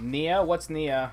Nia? What's Nia?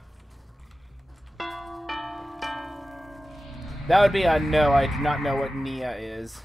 That would be a no. I do not know what Nia is.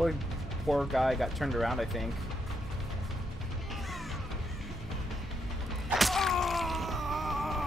Poor, poor guy got turned around, I think.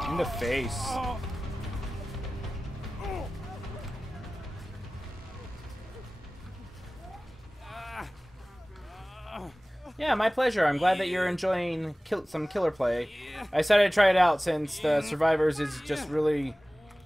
In the face. Yeah, my pleasure. I'm glad that you're enjoying kill some killer play. I decided to try it out since the Survivors is just really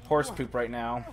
horse poop right now.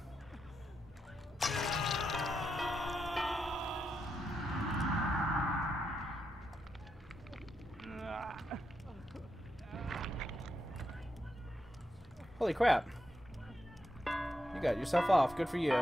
Holy crap. You got yourself off. Good for you.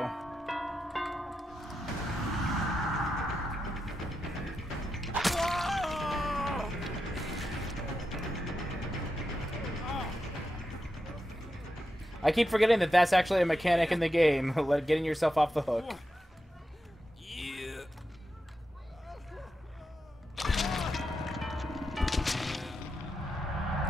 I keep forgetting that that's actually a mechanic in the game, getting yourself off the hook.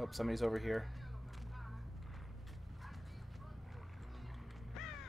Oh, somebody's over here.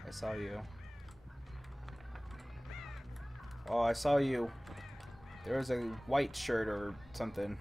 I saw you. Oh, I saw you. There was a white shirt or something.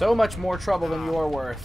So much more trouble than you're worth.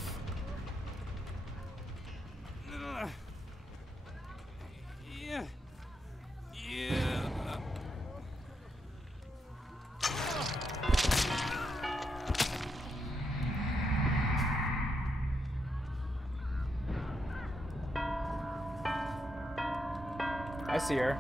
I see her.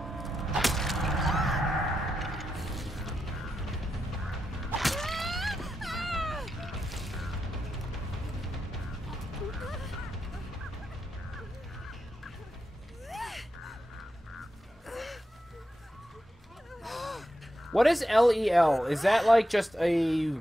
What is LEL? Is that like just a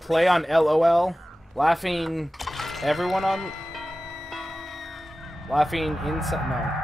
play on LOL? Laughing everyone on laughing inside no.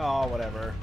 Oh, whatever.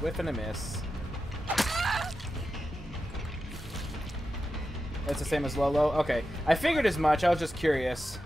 Whiff and a miss. That's the same as Lolo? Okay. I figured as much. I was just curious.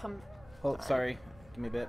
Come, Oh, sorry. Give me a bit.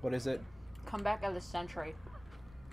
What is it? Come back at the sentry.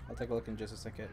I'll take a look in just a second.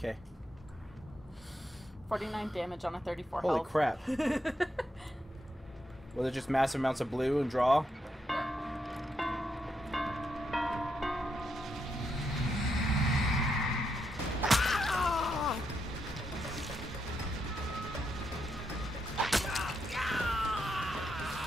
Okay. 49 damage on a 34 Holy health. crap. Was it just massive amounts of blue and draw?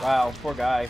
Wow, poor guy.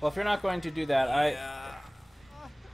Well, if you're not going to do that, I...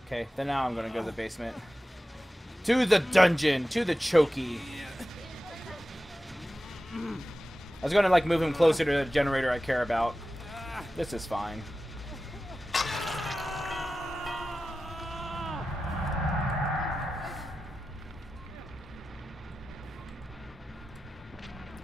Okay, then now I'm gonna go to the basement. To the dungeon! To the chokey! I was gonna, like, move him closer to the generator I care about. This is fine.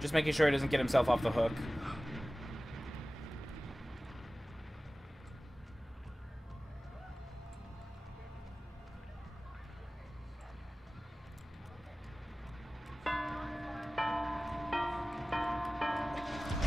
Just making sure he doesn't get himself off the hook.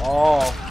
Oh.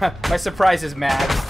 My surprise is mad.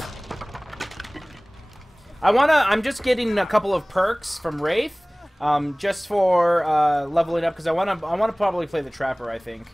I wanna. I'm just getting a couple of perks from Wraith, um, just for uh, leveling up because I wanna. I wanna probably play the Trapper. I think.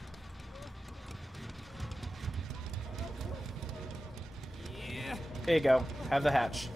Yeah. Here you go. Have the hatch.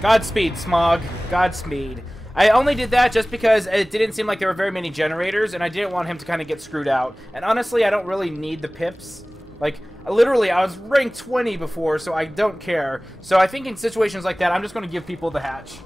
Godspeed, Smog. Godspeed. I only did that just because it didn't seem like there were very many generators, and I didn't want him to kind of get screwed out. And honestly, I don't really need the pips. Like, literally, I was ranked 20 before, so I don't care. So I think in situations like that, I'm just going to give people the hatch.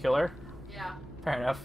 Killer? Yeah. Fair enough.